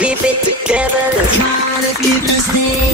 keep it together. Trying to keep this thing.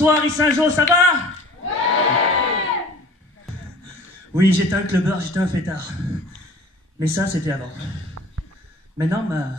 Bonsoir Saint-Jean, ça va Oui, j'étais un clubbeur, j'étais un fêtard. Mais ça, c'était avant. Maintenant, ma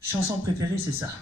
chanson préférée, c'est ça.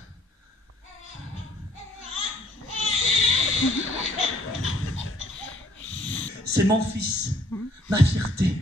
C'est mon fils, ma fierté,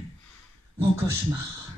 mon cauchemar.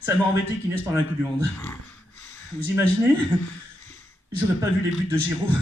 Ça m'a embêté qu'il naisse pendant un coup du monde. Vous imaginez? J'aurais pas vu les buts de Giroud.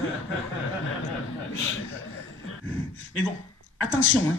Mais bon, attention, hein.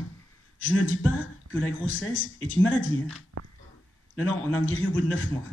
Je ne dis pas que la grossesse est une maladie. Hein. Non, non, on en guérit au bout de neuf mois.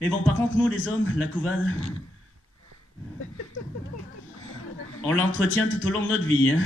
Mais bon, par contre, nous, les hommes, la couvade, on l'entretient tout au long de notre vie. Hein.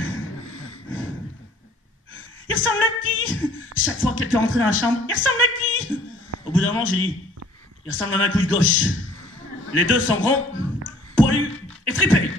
Il ressemble à qui? Chaque fois que quelqu'un rentrait dans la chambre, il ressemble à qui? Au bout d'un moment, j'ai dit, il ressemble à ma couille gauche. Les deux sont ronds, poilus et fripés.